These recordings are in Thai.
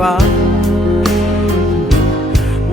ฟัง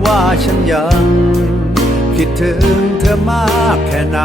ว่าฉันยังคิดถึงเธอมากแค่ไหน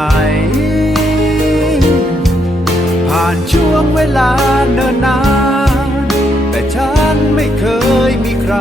ผ่านช่วงเวลาเนิ่นนาน แต่ฉันไม่เคยมีใคร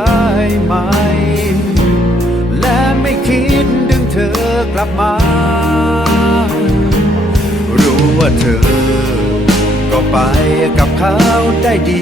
ใหม่ และไม่คิดดึงเธอกลับมา รู้ว่าเธอ ก็ไปกับเขาได้ดี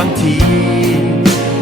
บางที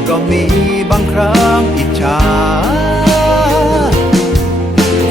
ก็มีบางครั้งอิจฉา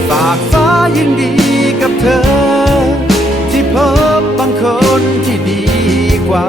ฝากฟ้ายินดีกับเธอ ที่พบบางคนที่ดีกว่า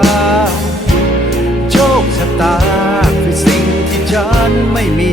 โชคชะตาคือสิ่งที่ฉันไม่มี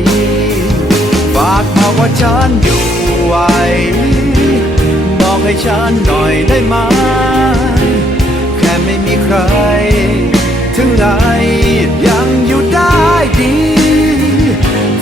ฝากบอกว่าฉันอยู่ไหวบอกให้ฉันหน่อยได้ไหมแค่ไม่มีใคร ถึงไหนยังอยู่ได้ดี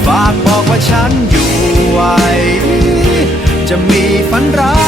ฝากบอกว่าฉันอยู่ไหวจะมีฝันร้า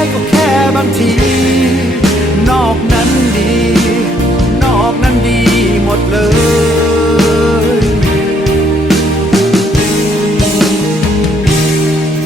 ยก็แค่บางที นอกนั้นดี นอกนั้นดีหมดเลย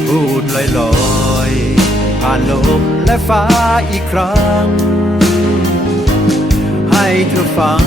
พูดลอยลอยๆผ่านลมและฟ้าอีกครั้ง ให้เธอฟัง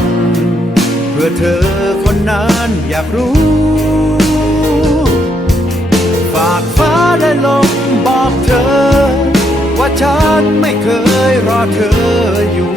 เพื่อเธอคนนั้นอยากรู้ ฝากฟ้าและลมบอกเธอ ว่าฉันไม่เคยรอเธออยู่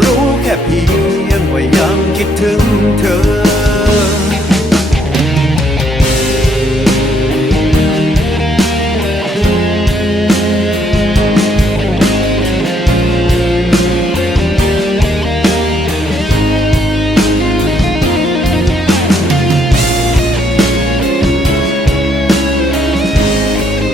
รู้แค่เพียงว่ายังคิดถึงเธอ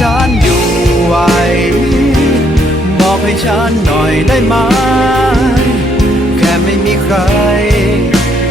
ฉันอยู่ไหวบอกให้ฉันหน่อยได้ไหม แค่ไม่มีใคร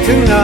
ถึงไง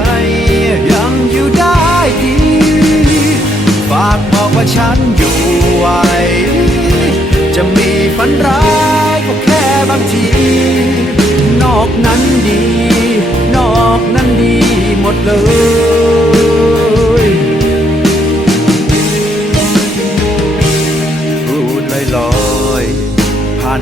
ยังอยู่ได้ดี ฝากบอกว่าฉันอยู่ไหวจะมีฝันร้ายก็แค่บางที นอกนั้นดี นอกนั้นดีหมดเลย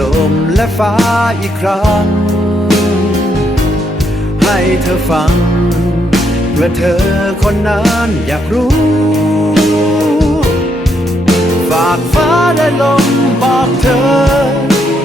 ลมและฟ้าอีกครั้ง ให้เธอฟังเพื่อเธอคนนั้นอยากรู้ ฝากฟ้าและลมบอกเธอ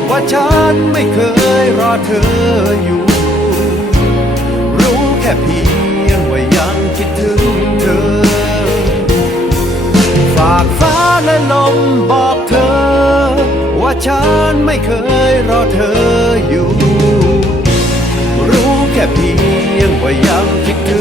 ว่าฉันไม่เคยรอเธออยู่ รู้แค่เพียง ไม่เคยรอเธออยู่ รู้แค่เพียงว่ายังคิดถึง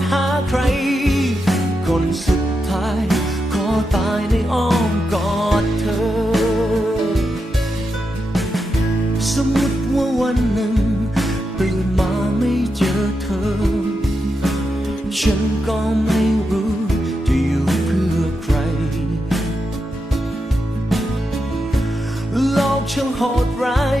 ช่างโหดร้าย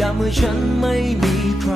ยามเมื่อฉันไม่มีใคร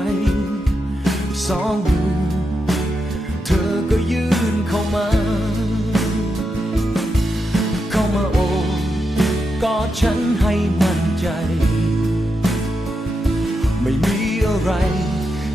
สองอยู่เธอก็ยื่นเข้ามา เข้ามาโอบกอดฉันให้มั่นใจ ไม่มีอะไร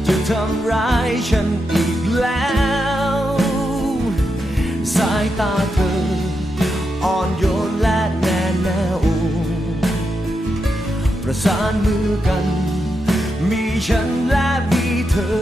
จะทำร้ายฉันอีกแล้ว สายตาเธอ สานมือกัน มีฉันและมีเธอ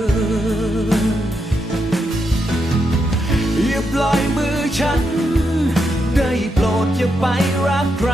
อย่าปล่อยมือฉัน ได้โปรดอย่าไปรักใคร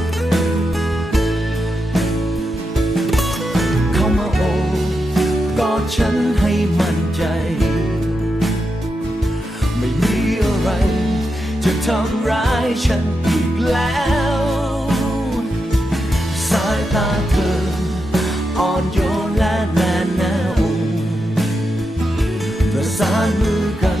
สานมือกัน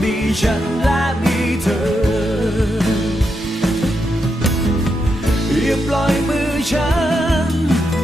มีฉันและมีเธออย่าปล่อยมือฉัน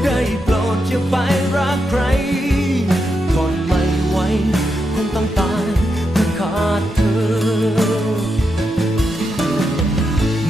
ได้โปรดอย่าไปรักใครก่อนไม่ไหวคงต้องตายเพื่อขาดเธอ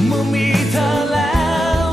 เมื่อมีเธอแล้ว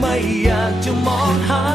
ไม่อยากจะมองหา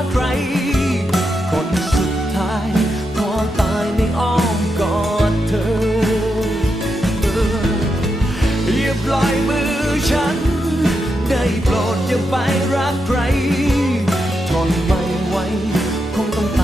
콩콩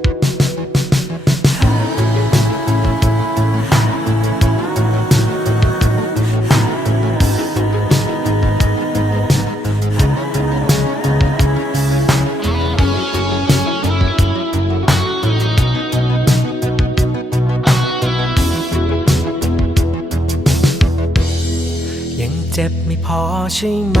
เจ็บไม่พอใช่ไหม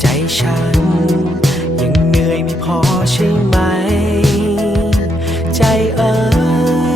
ใจฉัน ยังเหนื่อยไม่พอใช่ไหม ใจเอ๋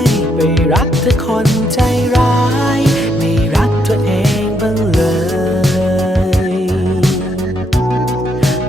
ยไปรักเธอคนใจร้าย ไม่รักตัวเองบ้างเลย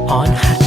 อ่อนหัด